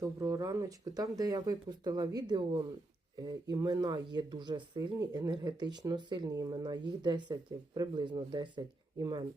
Доброго раночку. Там, де я випустила відео, е, імена є дуже сильні, енергетично сильні імена. Їх 10, приблизно 10 імен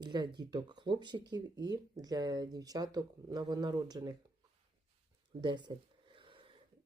для діток хлопчиків і для дівчаток новонароджених 10.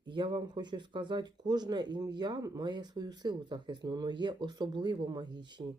Я вам хочу сказати, кожне ім'я має свою силу захисну, але є особливо магічні,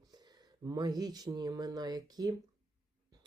магічні імена, які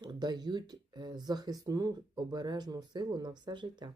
дають е, захисну обережну силу на все життя.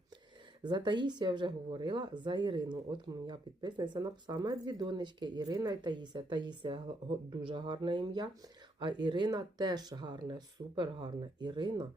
За Таїсію я вже говорила, за Ірину. От моя підписниця написала, «Маю дві донечки Ірина і Таїся. Таїся дуже гарне ім'я, а Ірина теж гарне, супер гарне. Ірина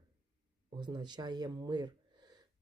означає мир.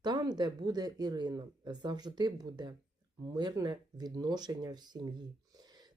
Там, де буде Ірина, завжди буде мирне відношення в сім'ї.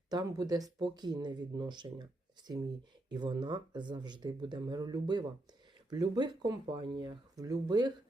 Там буде спокійне відношення в сім'ї, і вона завжди буде миролюбива. В будь-яких компаніях, в будь-яких